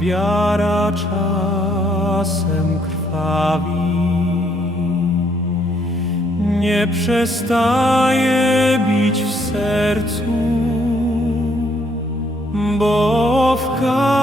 wiara czasem krwawi, nie przestaje bić w sercu, bo w każdym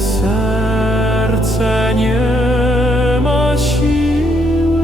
serce nie ma siły,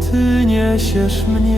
Ty niesiesz mnie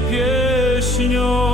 pieśnią.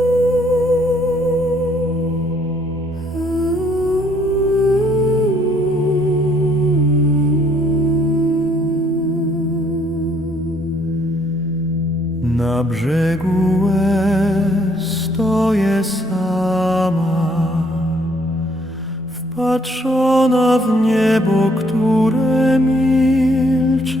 które milczy,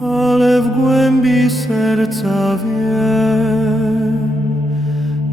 ale w głębi serca wie,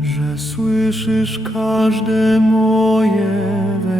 że słyszysz każde moje wezwanie.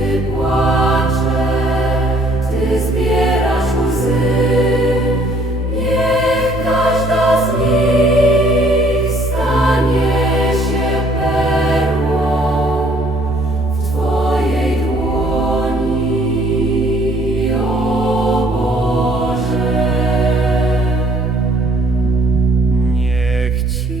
кричит.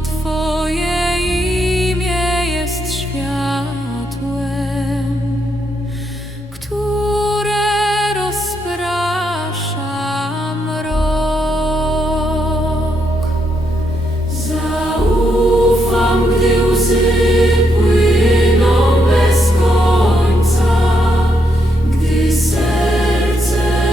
Twoje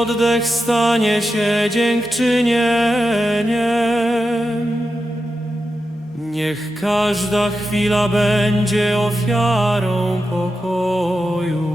oddech stanie się dziękczynieniem. Niech każda chwila będzie ofiarą pokoju,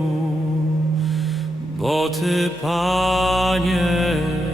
bo Ty, Panie,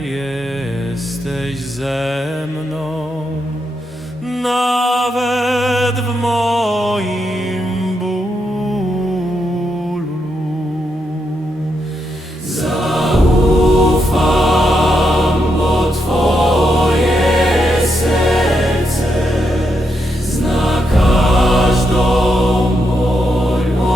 jesteś ze mną, nawet w moim.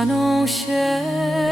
staną się.